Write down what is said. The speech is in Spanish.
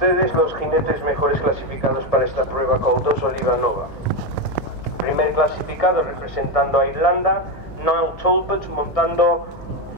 ustedes los jinetes mejores clasificados para esta prueba Coutos Oliva Nova. Primer clasificado representando a Irlanda, Noel Talbot montando